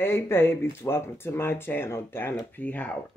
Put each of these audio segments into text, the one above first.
Hey babies, welcome to my channel, Donna P. Howard.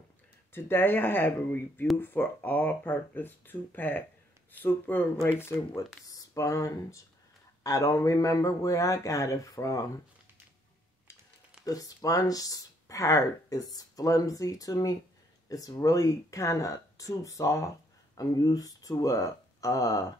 Today I have a review for all-purpose 2-pack super eraser with sponge. I don't remember where I got it from. The sponge part is flimsy to me. It's really kind of too soft. I'm used to a, a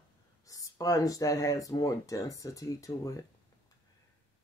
sponge that has more density to it.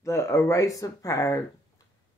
The eraser part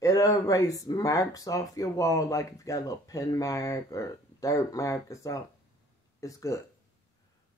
it'll erase marks off your wall, like if you got a little pen mark or dirt mark or something, it's good.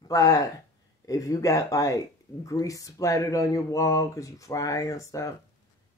But if you got like grease splattered on your wall because you fry and stuff,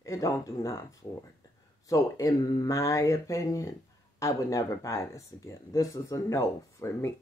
it don't do nothing for it. So in my opinion, I would never buy this again. This is a no for me.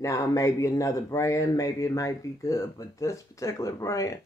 Now, maybe another brand, maybe it might be good, but this particular brand,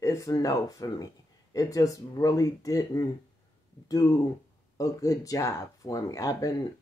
it's a no for me. It just really didn't do a good job for me. I've been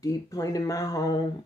deep cleaning my home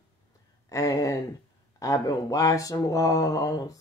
and I've been washing walls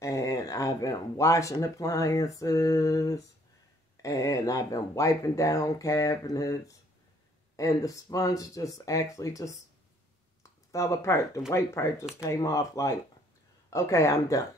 and I've been washing appliances and I've been wiping down cabinets and the sponge just actually just fell apart. The white part just came off like, okay, I'm done.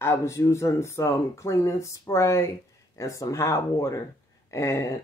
I was using some cleaning spray and some hot water and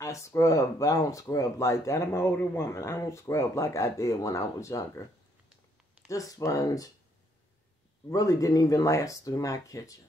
I scrub, I don't scrub like that. I'm an older woman. I don't scrub like I did when I was younger. This sponge really didn't even last through my kitchen.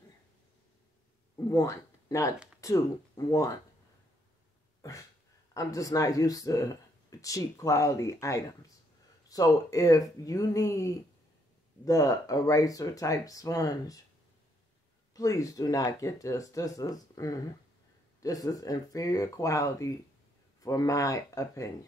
One, not two, one. I'm just not used to cheap quality items. So if you need the eraser type sponge, please do not get this. This is... Mm, this is inferior quality for my opinion.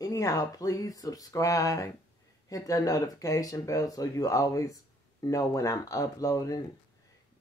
Anyhow, please subscribe. Hit that notification bell so you always know when I'm uploading.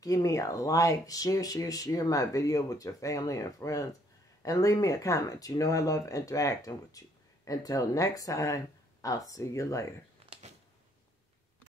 Give me a like. Share, share, share my video with your family and friends. And leave me a comment. You know I love interacting with you. Until next time, I'll see you later.